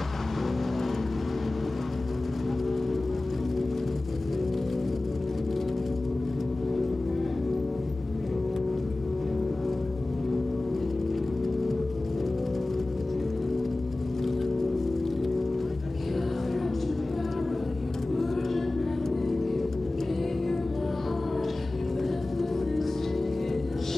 Yeah.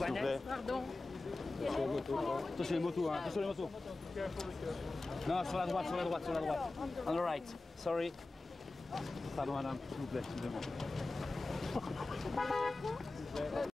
S'il vous plaît. Pardon. Attention les motos, hein. attention les motos. Non, sur la droite, sur la droite, sur la droite. On the right. Sorry. Pardon madame, s'il vous plaît, excusez-moi.